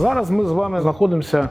Зараз ми з вами знаходимося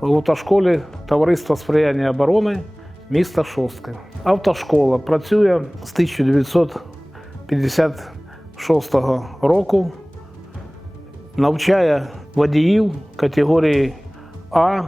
в автошколі Товариства сприяння оборони міста Шостки. Автошкола працює з 1956 року, навчає водіїв категорії А,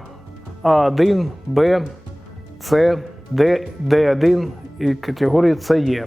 А1, Б, С, Д, Д1 і категорії СЕ.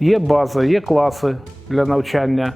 Є база, є класи для навчання.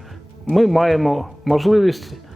Ми маємо можливість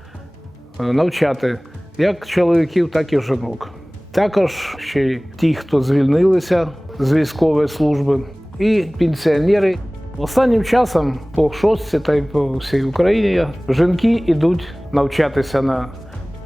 навчати як чоловіків, так і жінок. Також ще й ті, хто звільнилися з військової служби, і пенсіонери. Останнім часом по шостці та й по всій Україні жінки йдуть навчатися на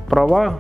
права,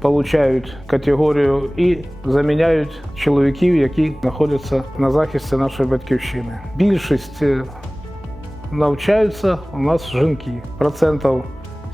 получають категорію і заміняють чоловіків, які знаходяться на захисті нашої батьківщини. Більшість е, навчаються у нас жінки. Процентів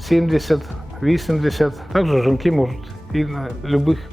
70-80. Також жінки можуть і на будь-яких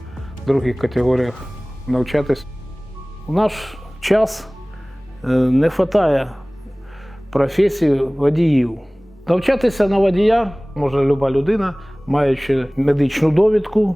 других категоріях навчатись. У наш час е, не вистачає професії водіїв. Навчатися на водія може люба людина, маючи медичну довідку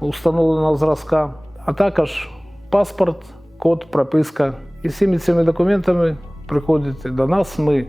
установленого зразка, а також паспорт, код, прописка. І всіми цими документами приходите до нас, ми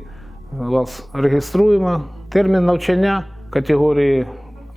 вас реєструємо. Термін навчання категорії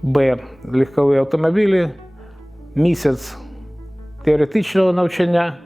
Б легкові автомобілі, місяць теоретичного навчання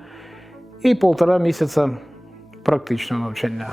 і півтора місяця практичного навчання.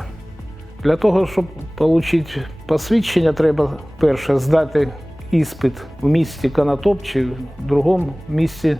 Для того, щоб отримати посвідчення, треба перше здати іспит в місті Канатоп чи в другому місці,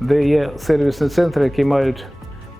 де є сервісні центри, які мають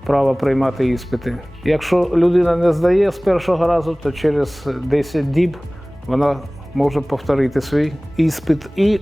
право приймати іспити. Якщо людина не здає з першого разу, то через 10 діб вона може повторити свій іспит і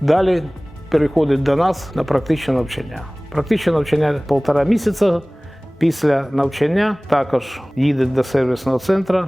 далі переходить до нас на практичне навчання. Практичне навчання півтора місяця. Після навчання також їде до сервісного центру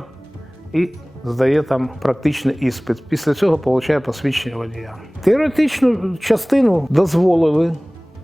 і здає там практичний іспит. Після цього отримує посвідчення водія. Теоретичну частину дозволили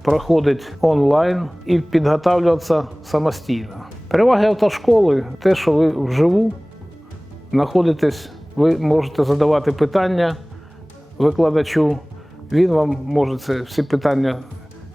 проходити онлайн і підготовлюватися самостійно. Переваги автошколи те, що ви вживу знаходитесь, ви можете задавати питання викладачу. Він вам може це всі питання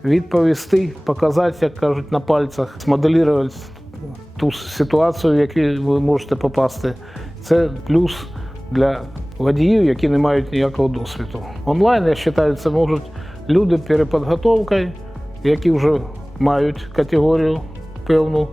відповісти, показати, як кажуть, на пальцях, змоделювати ту ситуацію, в яку ви можете попасти. Це плюс для водіїв, які не мають ніякого досвіду. Онлайн, я вважаю, це можуть люди переподготовкою, які вже мають категорію певну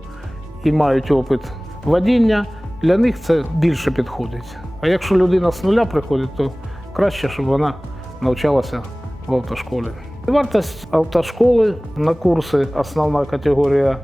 і мають опит водіння. Для них це більше підходить. А якщо людина з нуля приходить, то краще, щоб вона навчалася в автошколі. Вартість автошколи на курси основна категорія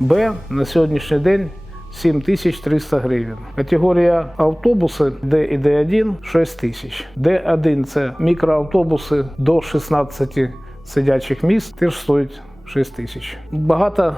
Б на сьогоднішній день 7300 гривень. Категорія автобуси Д і Д1 6 тисяч. Д1 це мікроавтобуси до 16 сидячих місць, теж стоїть 6 тисяч. Багато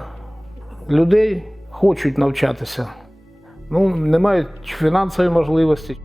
людей хочуть навчатися, ну не мають фінансової можливості.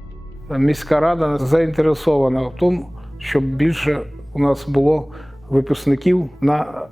Міська рада заінтересована в тому, щоб більше у нас було випускників на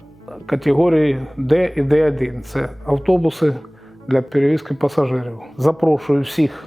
категорії Д і Д1. Це автобуси для перевізки пасажирів. Запрошую всіх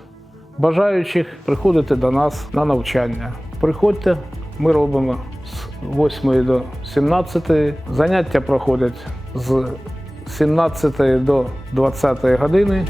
бажаючих приходити до нас на навчання. Приходьте, ми робимо з 8 до 17. Заняття проходять з 17 до 20 години.